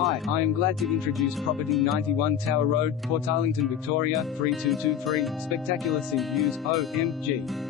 Hi, I am glad to introduce property 91 Tower Road, Portarlington, Victoria, 3223, spectacular sea views, OMG.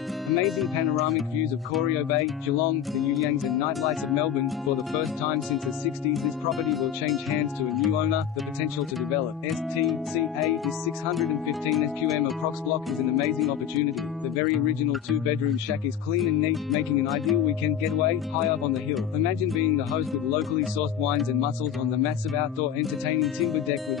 Amazing panoramic views of Corio Bay, Geelong, the You Yangs and nightlights of Melbourne. For the first time since the 60s this property will change hands to a new owner. The potential to develop STCA is 615 SQM approx block is an amazing opportunity. The very original two-bedroom shack is clean and neat, making an ideal weekend getaway, high up on the hill. Imagine being the host with locally sourced wines and mussels on the massive outdoor entertaining timber deck with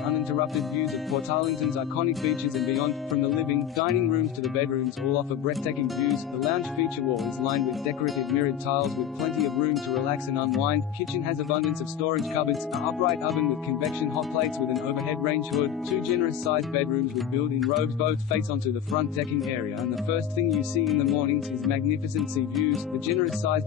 uninterrupted views of Portarlington's iconic beaches and beyond. From the living, dining rooms to the bedrooms all offer breathtaking views the lounge feature wall is lined with decorative mirrored tiles with plenty of room to relax and unwind. Kitchen has abundance of storage cupboards, an upright oven with convection hot plates with an overhead range hood, two generous sized bedrooms with built-in robes both face onto the front decking area and the first thing you see in the mornings is magnificent sea views. The generous sized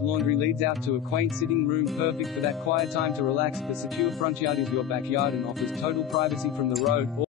laundry leads out to a quaint sitting room perfect for that quiet time to relax. The secure front yard is your backyard and offers total privacy from the road.